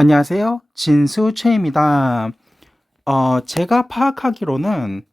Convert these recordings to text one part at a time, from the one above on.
안녕하세요. 진수채입니다. 어, 제가 파악하기로는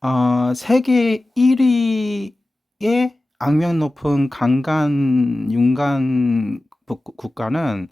어, 세계 1위의 악명 높은 강간 윤간 국- 국가는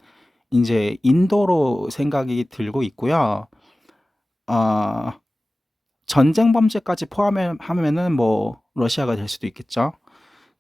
이제 인도로 생각이 들고 있고요. 어, 전쟁 범죄까지 포함하면은 뭐 러시아가 될 수도 있겠죠.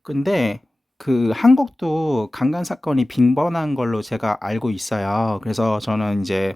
근데 그 한국도 강간 사건이 빈번한 걸로 제가 알고 있어요. 그래서 저는 이제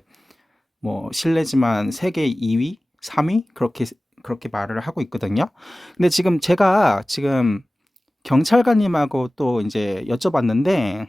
뭐 실례지만 세계 2위, 3위 그렇게 그렇게 말을 하고 있거든요. 근데 지금 제가 지금 경찰관님하고 또 이제 여쭤봤는데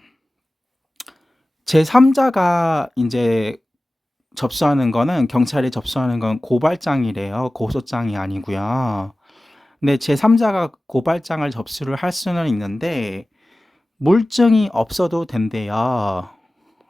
제 3자가 이제 접수하는 거는 경찰이 접수하는 건 고발장이래요. 고소장이 아니고요. 근데 제 3자가 고발장을 접수를 할 수는 있는데 물증이 없어도 된대요.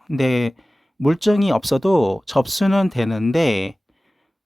근데 물증이 없어도 접수는 되는데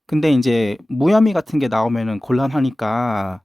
근데 이제 무혐의 같은 게 나오면은 곤란하니까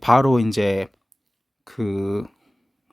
바로 이제 그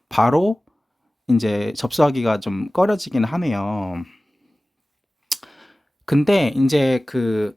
바로 이제 접수하기가 좀 꺼려지긴 하네요. 근데 이제 그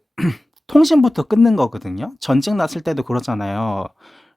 통신부터 끊는 거거든요. 전쟁 났을 때도 그러잖아요.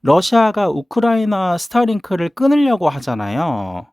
러시아가 우크라이나 스타링크를 끊으려고 하잖아요.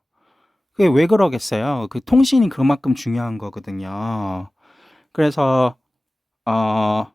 그게 왜 그러겠어요? 그 통신이 그만큼 중요한 거거든요. 그래서 어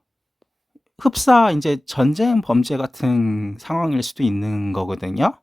흡사 이제 전쟁 범죄 같은 상황일 수도 있는 거거든요.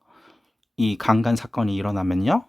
이 강간 사건이 일어나면요.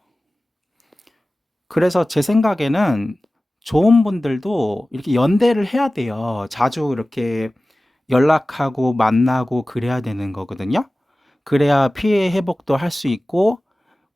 그래서 제 생각에는 좋은 분들도 이렇게 연대를 해야 돼요. 자주 이렇게 연락하고 만나고 그래야 되는 거거든요. 그래야 피해 회복도 할 수 있고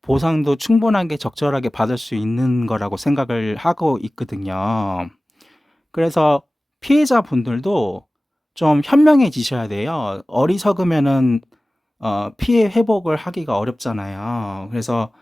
보상도 충분하게 적절하게 받을 수 있는 거라고 생각을 하고 있거든요. 그래서 피해자 분들도 좀 현명해지셔야 돼요. 어리석으면은 어, 피해 회복을 하기가 어렵잖아요. 그래서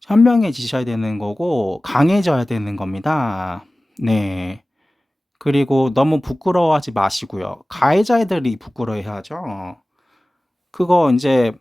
현명해지셔야 되는 거고 강해져야 되는 겁니다. 네. 그리고 너무 부끄러워하지 마시고요. 가해자들이 부끄러워해야죠. 그거 이제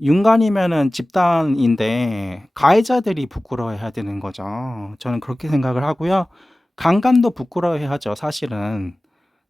윤관이면은 집단인데 가해자들이 부끄러워해야 되는 거죠. 저는 그렇게 생각을 하고요. 강간도 부끄러워해야죠, 사실은.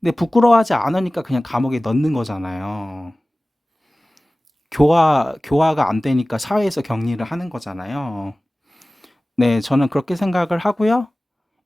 근데 부끄러워하지 않으니까 그냥 감옥에 넣는 거잖아요. 교화 교화가 안 되니까 사회에서 격리를 하는 거잖아요. 네, 저는 그렇게 생각을 하고요.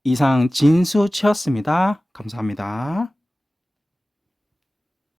이상 진수 치였습니다. 감사합니다.